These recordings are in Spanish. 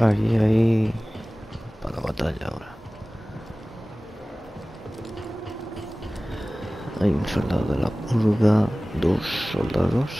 Ahí, ahí. Para la batalla ahora. Hay un soldado de la purga, dos soldados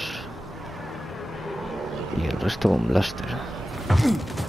y el resto con blaster.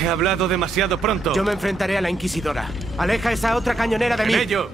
He hablado demasiado pronto. Yo me enfrentaré a la Inquisidora. Aleja esa otra cañonera de En mí. ello.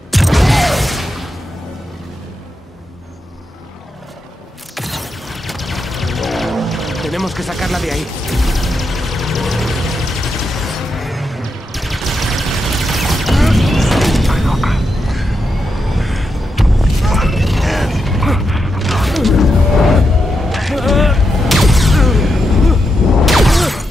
Tenemos que sacarla de ahí.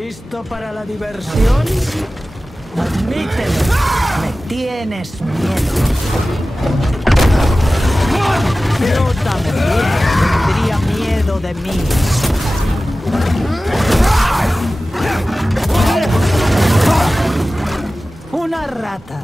¿Listo para la diversión? Admítelo. Me tienes miedo. Yo también tendría miedo de mí. Una rata.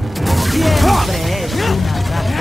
Siempre es una rata.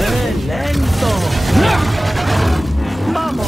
¡Eh, lento! Vamos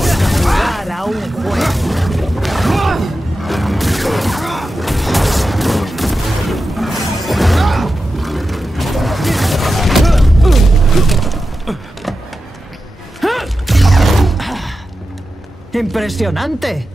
Impresionante.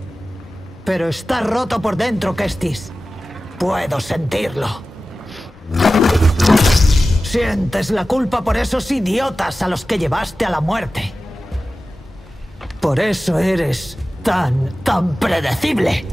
Pero está roto por dentro, Kestis. Puedo sentirlo. Sientes la culpa por esos idiotas a los que llevaste a la muerte. Por eso eres tan, tan predecible.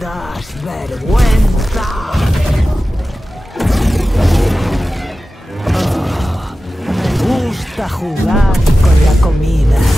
Das vergüenza. Ah, me gusta jugar con la comida.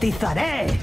Descuartizaré,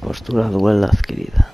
Postura dual adquirida.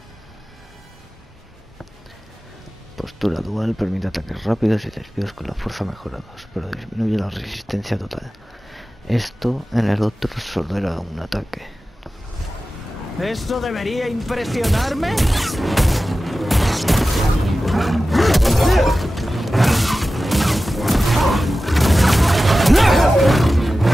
Postura dual permite ataques rápidos y desvíos con la fuerza mejorados, pero disminuye la resistencia total. Esto en el otro solo era un ataque. ¿Eso debería impresionarme?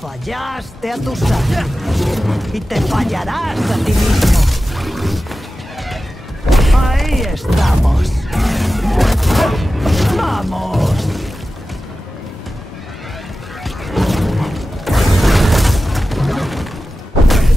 Fallaste a tus amigos y te fallarás a ti mismo. Ahí estamos. ¡Vamos!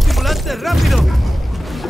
¡Tripulante, rápido!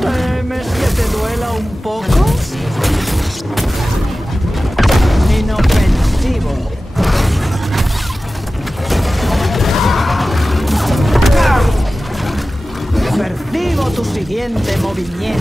¿Temes que te duela un poco? Inofensivo. Percibo tu siguiente movimiento.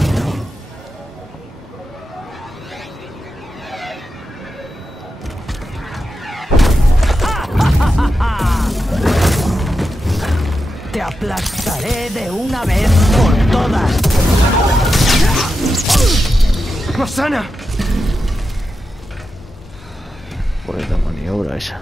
¡Rosana! Buena maniobra esa.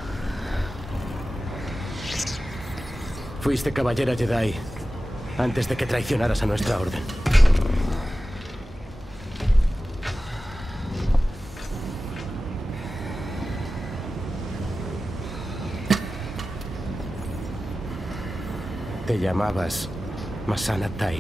Fuiste caballera Jedi antes de que traicionaras a nuestra orden. Te llamabas Masana Tai.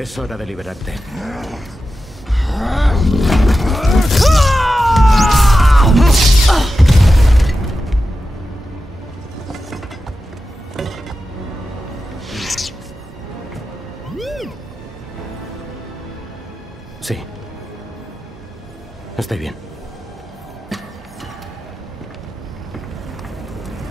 Es hora de liberarte.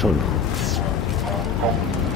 Solo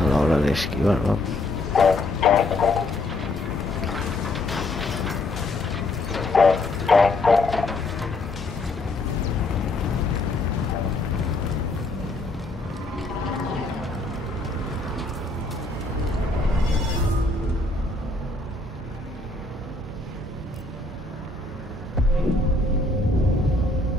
a la hora de esquivar.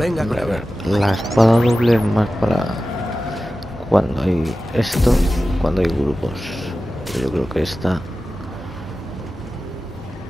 Venga, Kraber. ver, la espada doble es más para cuando hay esto, cuando hay grupos. Pero yo creo que esta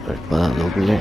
la espada doble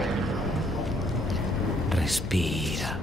Respira.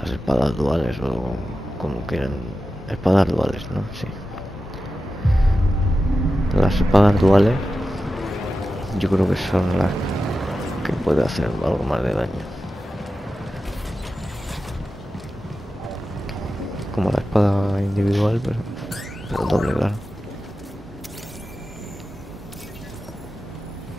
las espadas duales o como quieran espadas duales no sí las espadas duales yo creo que son las que puede hacer algo más de daño como la espada individual pero, pero doble claro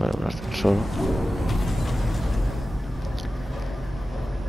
Vale.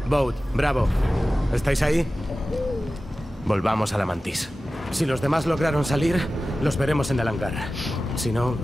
Boat, bravo. ¿Estáis ahí? Volvamos a la mantis. Si los demás lograron salir, los veremos en el hangar. Si no...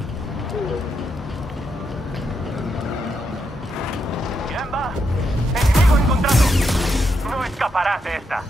De esta.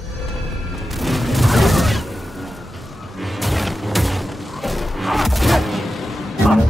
Vale,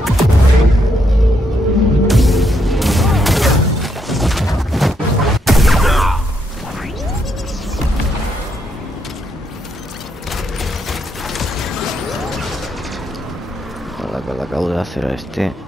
que le acabo de hacer a este.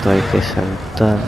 Esto hay que saltar.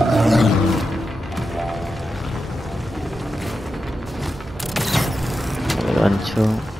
El gancho.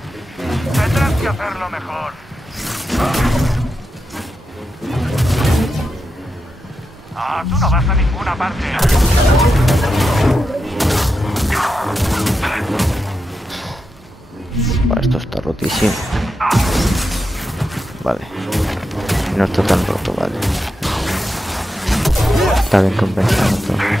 Está bien compensado entonces.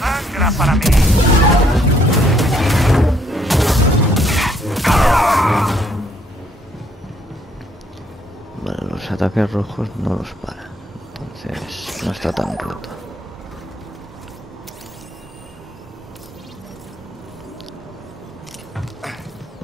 Sangra para mí. Vale, los ataques rojos no los para. Entonces no está tan roto.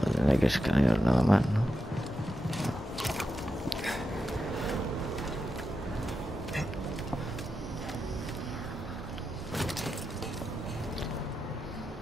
Vale, no hay que escanear nada más, ¿no?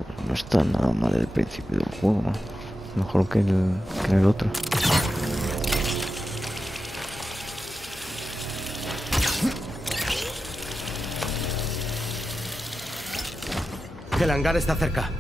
Pues no está nada mal el principio del juego. Mejor que el, que el otro. El hangar está cerca.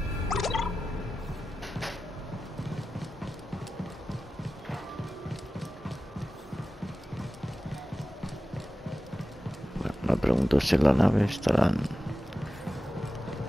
Bueno, me pregunto si en la nave estarán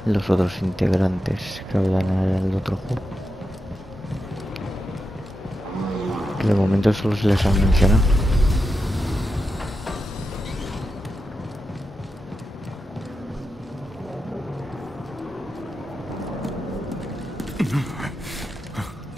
los otros integrantes que hablan el otro juego. Que de momento solo se les ha mencionado.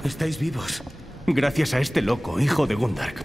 Estáis vivos. Gracias a este loco, hijo de Gundark.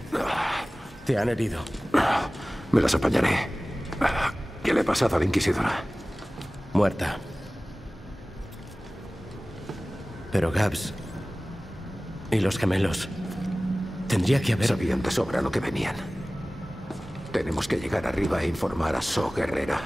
Te han herido. Me las apañaré. ¿Qué le ha pasado a la Inquisidora? Muerta. Pero Gabs y los gemelos tendría que haber... Sabían de sobra lo que venían. Tenemos que llegar arriba e informar a So Guerrera.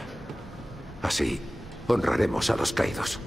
Así honraremos a los caídos.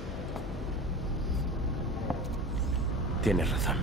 Tienes razón.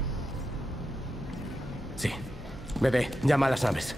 Sí. Bebé, llama a las naves.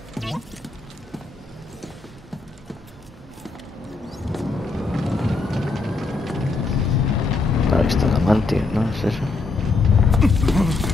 ¿No? Es eso.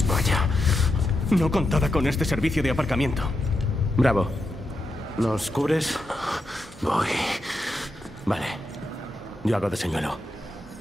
Vaya. No contaba con este servicio de aparcamiento. Bravo. ¿Nos cubres? Voy. Vale. Yo hago de señuelo.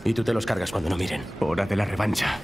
Y tú te los cargas cuando no miren. Hora de la revancha.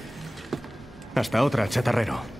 Hasta otra, chatarrero.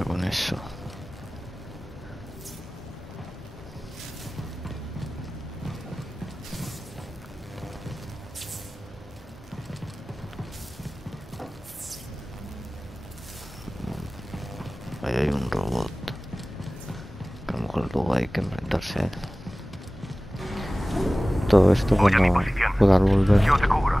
Todo esto Voy a mi cuando posición. pueda volver. Yo te cubro.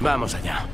Vamos allá.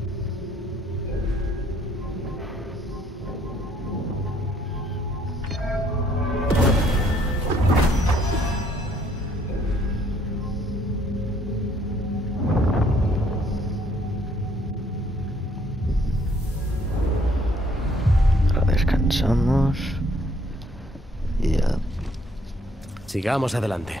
Sigamos adelante.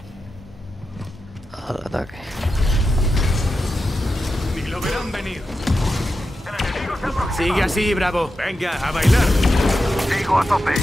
al ataque. Ni lo verán venir. Sigue así, Bravo. Venga, a bailar. Sigo a tope.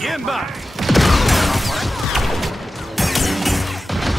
¿Quién va?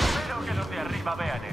Espero que los de arriba vean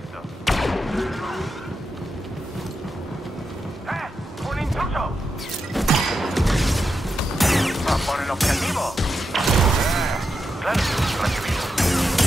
objetivo! Eh, claro, recibido.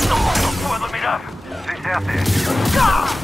¡No, no puedo mirar! ¡Sí se hace! ¿Alguien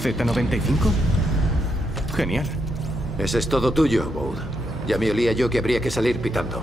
¿Z95? Genial. Ese es todo tuyo, Bode. Ya me olía yo que habría que salir pitando.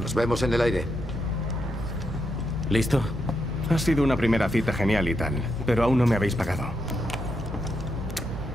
Nos vemos en el aire. ¿Listo? Ha sido una primera cita genial y tal, pero aún no me habéis pagado.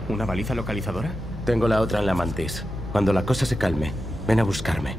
¿Una baliza localizadora? Tengo la otra en la mantis. Cuando la cosa se calme, ven a buscarme.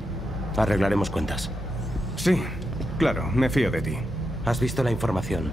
Arreglaremos cuentas. Sí, claro, me fío de ti. Has visto la información.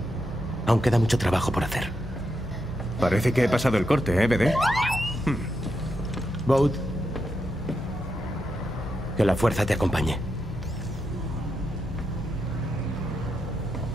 Aún queda mucho trabajo por hacer. Parece que he pasado el corte, ¿eh, BD? Boat. Que la fuerza te acompañe.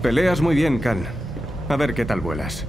Peleas muy bien, Khan. A ver qué tal vuelas.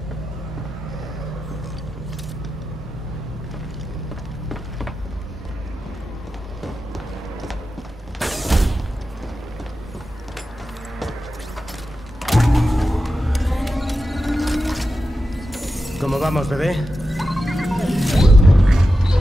Vamos, bebé?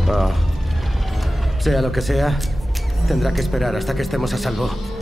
Ah. Sea lo que sea, tendrá que esperar hasta que estemos a salvo.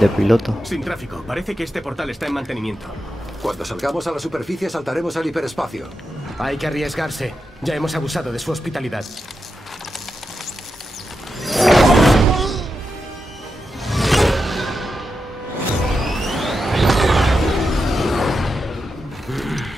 De piloto. Sin tráfico, parece que este portal está en mantenimiento. Cuando salgamos a la superficie saltaremos al hiperespacio. Hay que arriesgarse. Ya hemos abusado de su hospitalidad.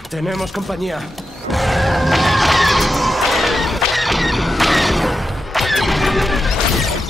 Tenemos compañía.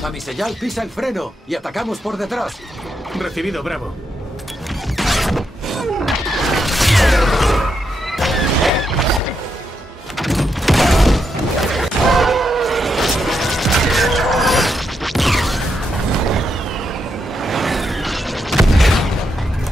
A mi señal pisa el freno y atacamos por detrás. Recibido, bravo.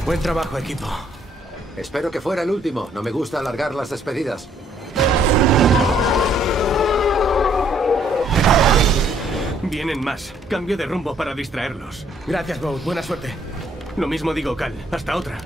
Buen trabajo, equipo. Espero que fuera el último. No me gusta alargar las despedidas. Vienen más. Cambio de rumbo para distraerlos. Gracias, Boat. Buena suerte. Lo mismo digo, Cal. Hasta otra.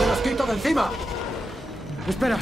¡Me los quito de encima! Espera.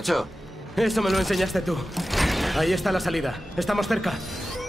Hecho. Eso me lo enseñaste tú. Ahí está la salida. Estamos cerca.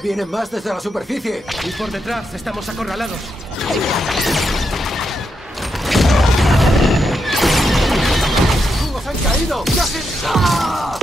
Vienen más desde la superficie. Y por detrás estamos acorralados. ¡Todos han caído! ¡Casi! ¡Ah!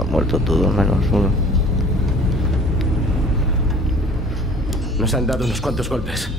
Han muerto todos menos uno. Nos han dado unos cuantos golpes.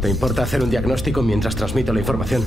¿Te importa hacer un diagnóstico mientras transmito la información?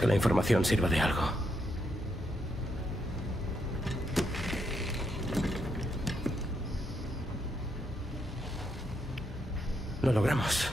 Que la información sirva de algo. Lo logramos.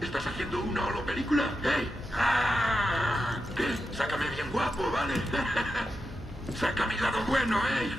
¿Estás haciendo una holopelícula? ¿Eh? ¡Ah! ¿Qué? Sácame bien guapo, ¿vale? Saca mi lado bueno, ¿eh?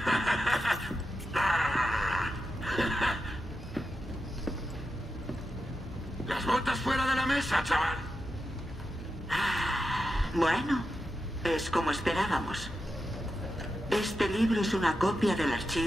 Ah. Las botas fuera de la mesa, chaval. Bueno, es como esperábamos. Este libro es una copia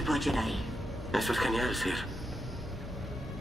Jedi. Eso es genial, Sir.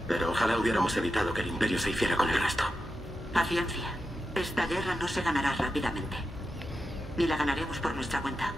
Pero ojalá hubiéramos evitado que el Imperio se hiciera con el resto. Paciencia. Esta guerra no se ganará rápidamente. Ni la ganaremos por nuestra cuenta.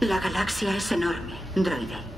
La galaxia es enorme, droide.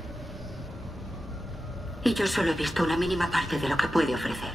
Y yo solo he visto una mínima parte de lo que puede ofrecer.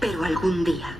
Pero algún día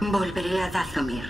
volveré a Dathomir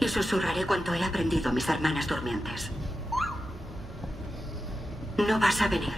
y susurraré cuanto he aprendido a mis hermanas durmientes. No vas a venir.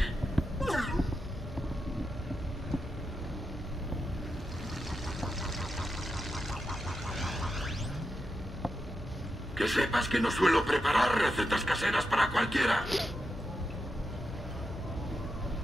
Que sepas que no suelo preparar recetas caseras para cualquiera.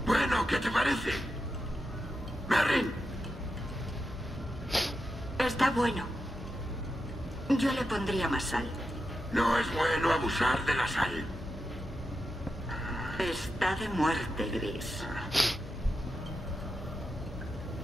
Bueno, ¿qué te parece? Merrin, Está bueno. Yo le pondría más sal. no es bueno abusar de la sal. Está de muerte, Gris.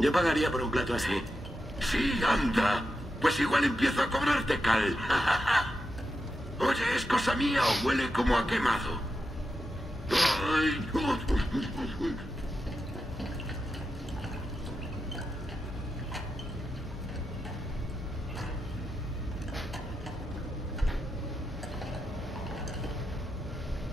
Yo pagaría por un plato así. Sí, anda. Pues igual empiezo a cobrarte cal. Oye, ¿es cosa mía o huele como a quemado?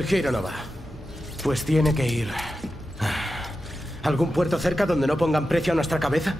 El giro no va. Pues tiene que ir. ¿Algún puerto cerca donde no pongan precio a nuestra cabeza?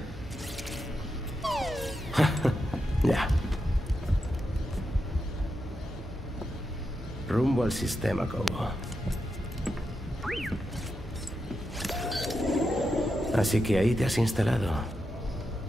ya. Rumbo al sistema, Cobo. Así que ahí te has instalado.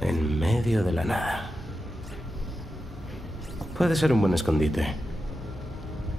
En medio de la nada. Puede ser un buen escondite.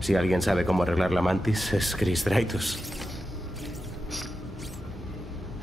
Si alguien sabe cómo arreglar la mantis, es Chris Dreytus.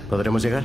¿Podremos llegar?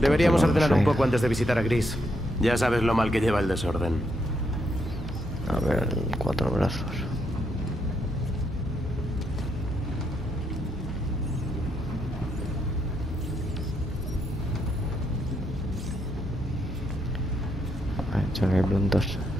Deberíamos ordenar un poco antes de visitar a Gris. Ya sabes lo mal que lleva el desorden. A ver, cuatro brazos. A ver, ya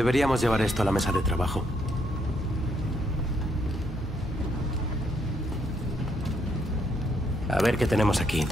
Deberíamos llevar esto a la mesa de trabajo. A ver qué tenemos aquí.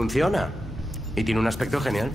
Funciona. Y tiene un aspecto genial.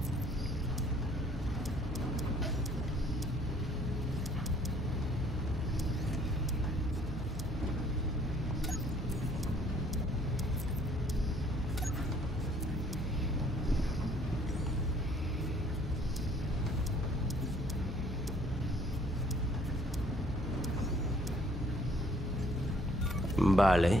Vale.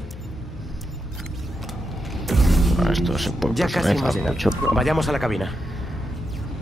Bueno, esto se puede Ya casi personalizar más nada. mucho, Vayamos a la cabina.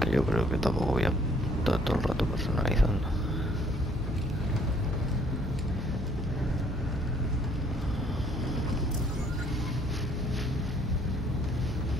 que yo creo que tampoco voy a estar todo el rato personalizando.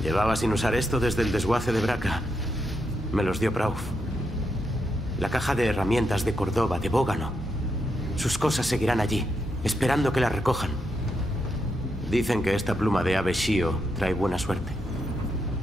Llevaba sin usar esto desde el desguace de Braca. Me los dio Prauf. La caja de herramientas de Córdoba, de Bógano. Sus cosas seguirán allí, esperando que las recojan. Dicen que esta pluma de ave Shio trae buena suerte.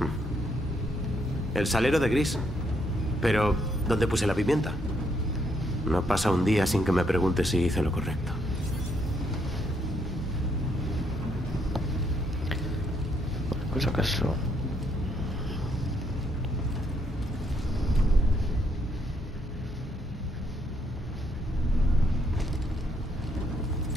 Mm. El salero de gris. Pero, ¿dónde puse la pimienta? No pasa un día sin que me pregunte si hice lo correcto. Pues acaso.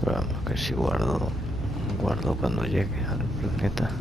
Pero vamos, que si guardo, guardo cuando llegue al planeta.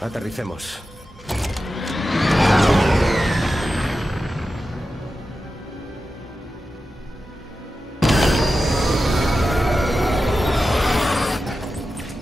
Aterricemos.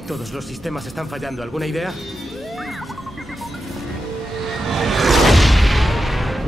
Todos los sistemas están fallando. ¿Alguna idea?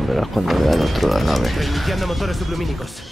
Verás cuando vea el otro la nave. Reiniciando motores sublumínicos.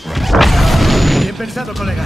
Bien pensado, colega.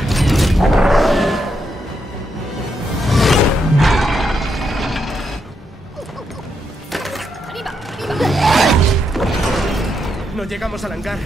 Llegamos al hangar.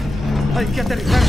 Hay que aterrizar.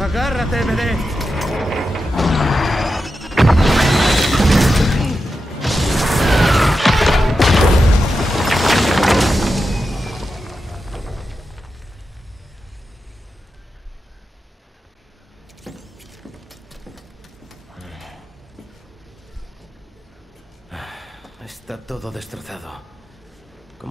Agárrate, MD.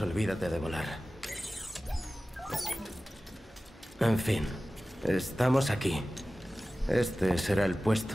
Olvídate de volar. En fin, estamos aquí. Este será el puesto.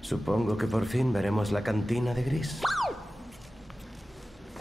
Supongo que por fin veremos la cantina de Gris.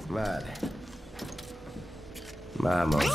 Vale. Vamos.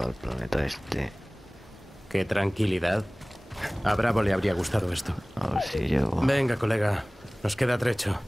Al planeta este. Qué tranquilidad. A Bravo le habría gustado esto. A ver si llego Venga, colega. Nos queda trecho.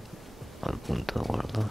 al punto de guardo.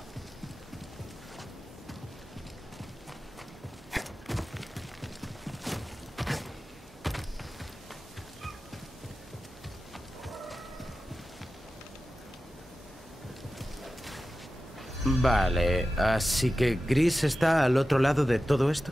Vale, así que Gris está al otro lado de todo esto.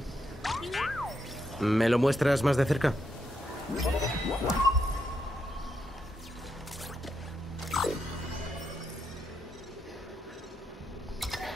¿Me lo muestras más de cerca?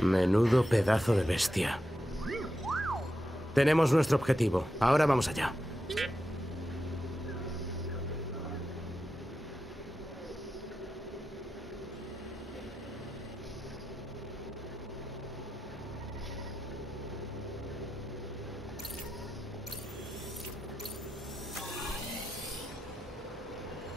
Menudo pedazo de bestia. Tenemos nuestro objetivo. Ahora vamos allá.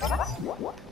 What?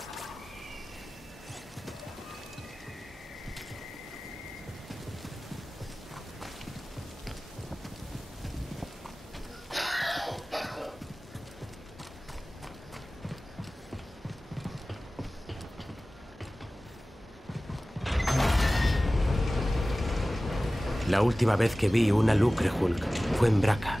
La última vez que vi una Lucre Hulk fue en Braca,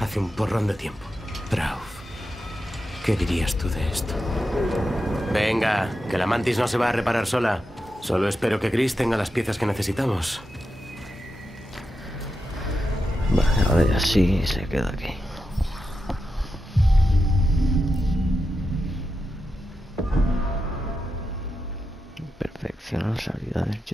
hace un porrón de tiempo. Brauf, ¿qué dirías tú de esto? Venga, que la mantis no se va a reparar sola. Solo espero que Chris tenga las piezas que necesitamos. Vale, a así se queda aquí.